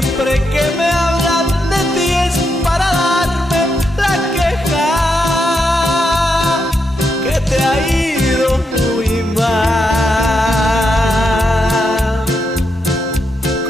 siempre que me hablan de ti es para darme la queja que te ha ido muy mal.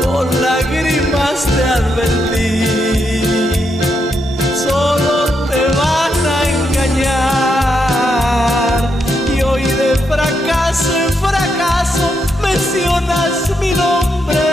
Con lágrimas te advertí, solo te van a engañar y hoy de fracaso en fracaso mencionas mi nombre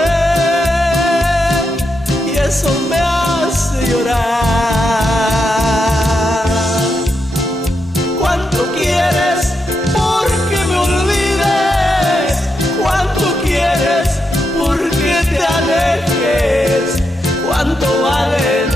me hace llorar. ¿Cuánto quieres porque me olvides? ¿Cuánto quieres porque te alejes? ¿Cuánto valen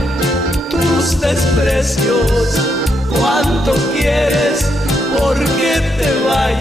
tus desprecios? ¿Cuánto quieres porque te vayas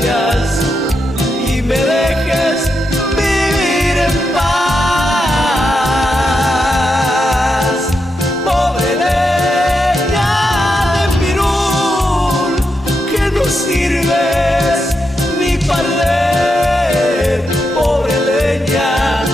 sirves ni arder. Pobre leña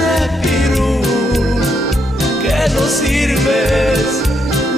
de pirul que no sirves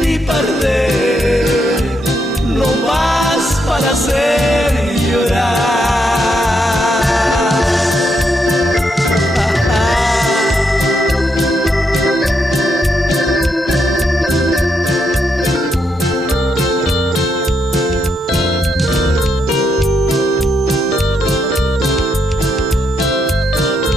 ni para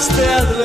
lágrimas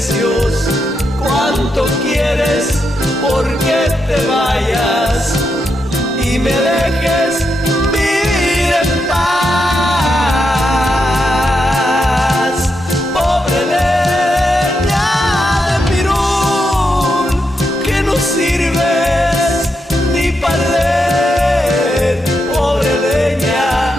desprecios? ¿Cuánto quieres